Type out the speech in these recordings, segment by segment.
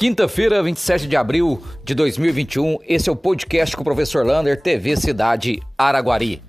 Quinta-feira, 27 de abril de 2021, esse é o podcast com o professor Lander, TV Cidade Araguari.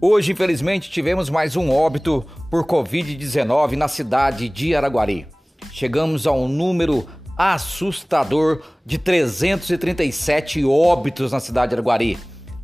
Hoje, infelizmente, tivemos mais um óbito por Covid-19 na cidade de Araguari. Chegamos a um número assustador de 337 óbitos na cidade de Araguari.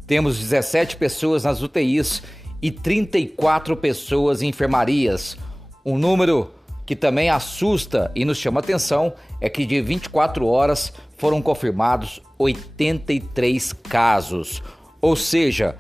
Temos 17 pessoas nas UTIs e 34 pessoas em enfermarias. Um número que também assusta e nos chama atenção é que de 24 horas foram confirmados 83 casos. Ou seja,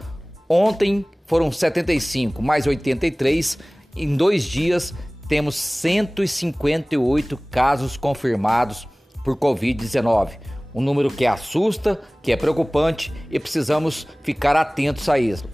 ontem foram 75 mais 83, em dois dias temos 158 casos confirmados por Covid-19. Um número que assusta, que é preocupante e precisamos ficar atentos a isso.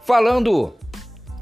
Falando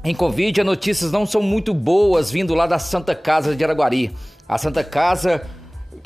em Covid, as notícias não são muito boas vindo lá da Santa Casa de Araguari. A Santa Casa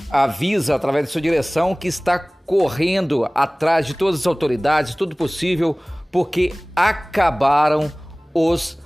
avisa, através de sua direção, que está correndo atrás de todas as autoridades, tudo possível, porque acabaram os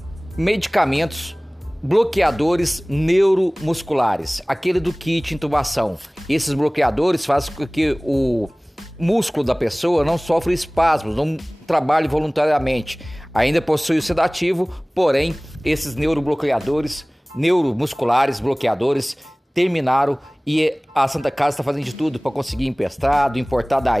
medicamentos bloqueadores neuromusculares, aquele do kit intubação. Esses bloqueadores fazem com que o músculo da pessoa não sofra espasmos, não trabalhe voluntariamente ainda possui o sedativo, porém esses neurobloqueadores, neuromusculares bloqueadores terminaram e a Santa Casa está fazendo de tudo para conseguir emprestado, importar da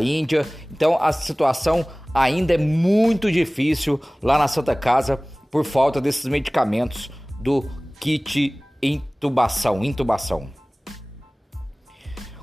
Índia. Então a situação ainda é muito difícil lá na Santa Casa por falta desses medicamentos do kit intubação, intubação.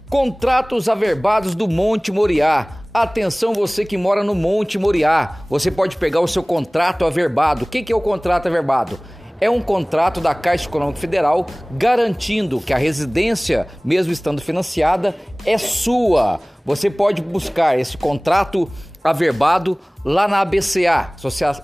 Contratos averbados do Monte Moriá Atenção você que mora no Monte Moriá, você pode pegar o seu contrato averbado. O que é o contrato averbado? É um contrato da Caixa Econômica Federal garantindo que a residência, mesmo estando financiada, é sua. Você pode buscar esse contrato averbado lá na ABCA,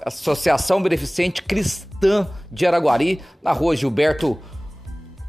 Associação Beneficente Cristã de Araguari, na rua Gilberto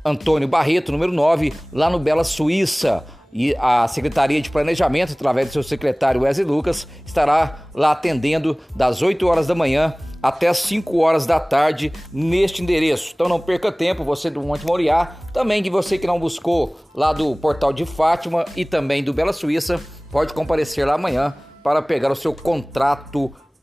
Antônio Barreto, número 9, lá no Bela Suíça e a Secretaria de Planejamento, através do seu secretário Wesley Lucas, estará lá atendendo das 8 horas da manhã até as 5 horas da tarde neste endereço. Então não perca tempo, você do Monte Moriá, também que você que não buscou lá do Portal de Fátima e também do Bela Suíça, pode comparecer lá amanhã para pegar o seu contrato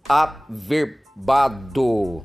averbado.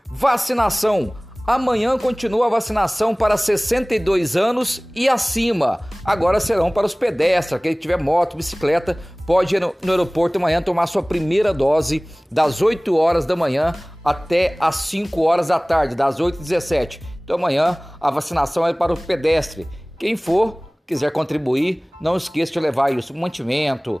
Vacinação Amanhã continua a vacinação para 62 anos e acima. Agora serão para os pedestres, aquele que tiver moto, bicicleta, pode ir no, aeroporto amanhã tomar sua primeira dose das 8 horas da manhã até as 5 horas da tarde, das 8 às 17. Então amanhã a vacinação é para o pedestre. Quem for, quiser contribuir, não esqueça de levar o mantimento,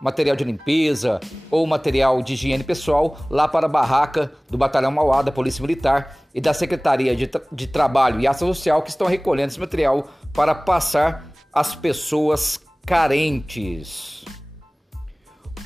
material de limpeza ou material de higiene pessoal lá para a barraca do Batalhão Mauá da Polícia Militar e da Secretaria de, Tra de Trabalho e Ação Social que estão recolhendo esse material para passar às pessoas carentes.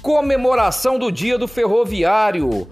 Comemoração do Dia do Ferroviário.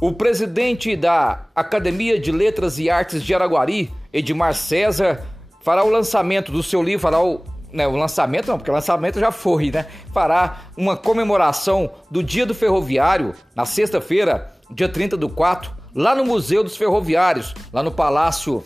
O presidente da Academia de Letras e Artes de Araguari, Edmar César, fará o lançamento do seu livro, fará o né, o lançamento não, porque o lançamento já foi, né? Fará uma comemoração do Dia do Ferroviário na sexta-feira, dia 30 do 4, lá no Museu dos Ferroviários, lá no Palácio,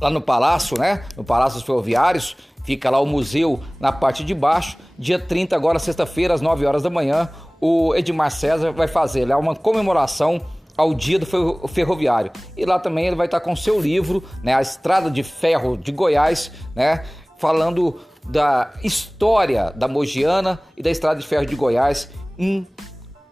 lá no Palácio, né? No Palácio dos Ferroviários, fica lá o museu na parte de baixo. Dia 30 agora sexta-feira às 9 horas da manhã, o Edmar César vai fazer lá uma comemoração ao dia do ferroviário. E lá também ele vai estar com seu livro, né, A Estrada de Ferro de Goiás, né, falando da história da Mogiana e da Estrada de Ferro de Goiás, um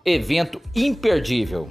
evento imperdível.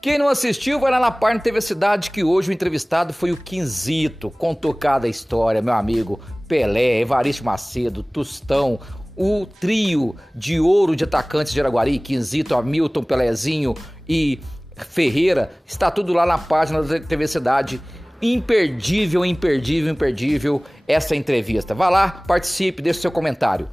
Quem não assistiu, vai lá na página TV Cidade, que hoje o entrevistado foi o Quinzito. Contou cada história, meu amigo. Pelé, Evaristo Macedo, Tustão, o trio de ouro de atacantes de Araguari, Quinzito, Hamilton, Pelezinho e Ferreira. Está tudo lá na página da TV Cidade imperdível, imperdível, imperdível essa entrevista. Vá lá, participe, deixe seu comentário.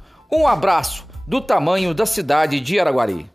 Um abraço do tamanho da cidade de Araguari.